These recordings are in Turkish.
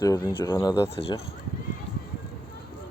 dördüncü kanada atacak.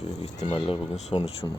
Büyük ihtimalle bugün son uçumu.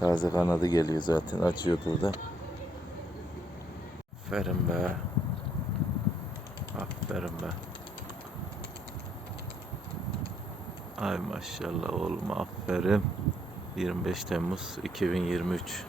Taze kanadı geliyor zaten. Açıyor burada. Aferin be. Aferin be. Ay maşallah oğlum aferin. 25 Temmuz 2023.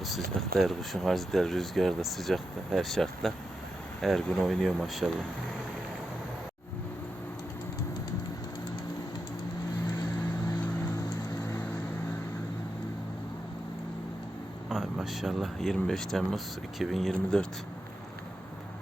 Bu sıcakta her kuşun harcı der, rüzgarda, sıcakta, her şartta. Her gün oynuyor maşallah. Ay maşallah 25 Temmuz 2024.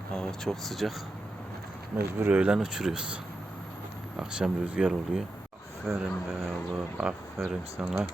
Hava çok sıcak. Mecbur öğlen uçuruyoruz. Akşam rüzgar oluyor. Aferin be oğlum. Aferin sana.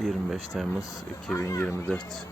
...25 Temmuz 2024...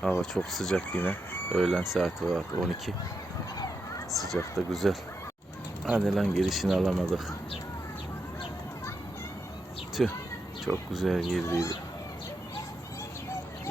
...hava çok sıcak yine... ...öğlen saati var 12... ...sıcakta güzel... ...hadi lan girişini alamadık... ...tüh... ...çok güzel girdiydi...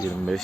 ...25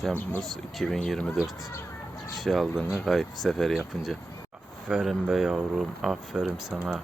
Temmuz 2024... ...şey aldığını kayıp sefer yapınca... ...aferin be yavrum... ...aferin sana...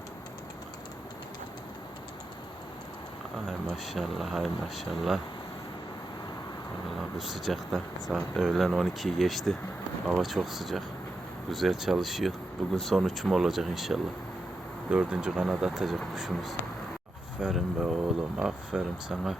Ay maşallah, ay maşallah. Vallahi bu sıcakta saat öğlen 12'yi geçti. Hava çok sıcak. Güzel çalışıyor. Bugün son uçum olacak inşallah. Dördüncü kanada atacak kuşumuz. Aferin be oğlum, aferin sana.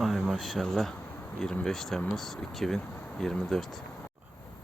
Ay maşallah. 25 Temmuz 2024.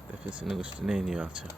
Tepesinin üstüne iniyor alçak.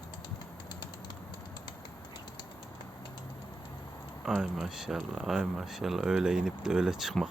Ay maşallah, ay maşallah öyle inip de öyle çıkmak.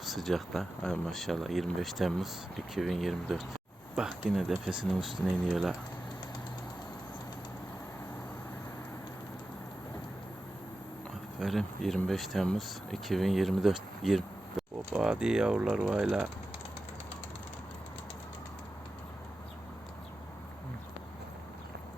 Sıcakta, ay maşallah 25 Temmuz 2024. Bak yine tepesinin üstüne iniyor la. Aferin 25 Temmuz 2024. 20. Hoppa hadi yavrular vayla. Hı.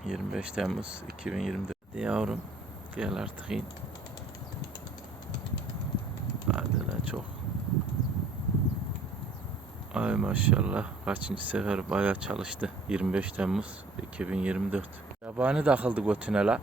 25 Temmuz 2024. Hadi yavrum gel artık in. Hadi lan çok. Ay maşallah kaçıncı sefer bayağı çalıştı. 25 Temmuz 2024. Yabani takıldı götüne la.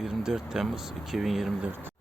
...24 Temmuz 2024.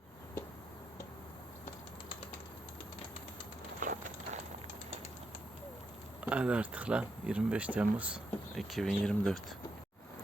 Hadi artık lan 25 Temmuz 2024.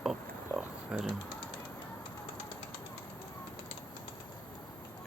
Hop aferin.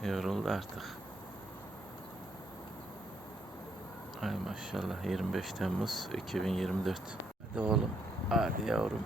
Yoruldu artık. Ay maşallah 25 Temmuz 2024. Hadi oğlum. Hadi yavrum.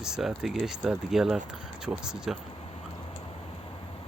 Bir saate geçti hadi gel artık. Çok sıcak.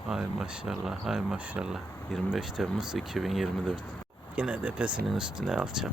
Ay maşallah, ay maşallah. 25 Temmuz 2024. Yine tepesinin üstüne alçak.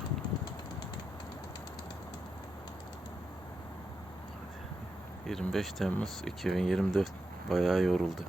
25 Temmuz 2024 bayağı yoruldu.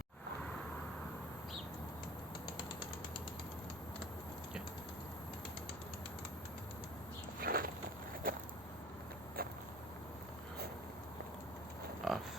Gel.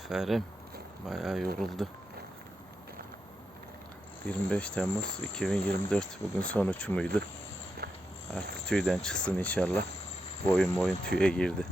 Aferin. Bayağı yoruldu. 25 Temmuz 2024 bugün son uçumuydu. Artık tüyden çıksın inşallah. Boyun boyun tüye girdi.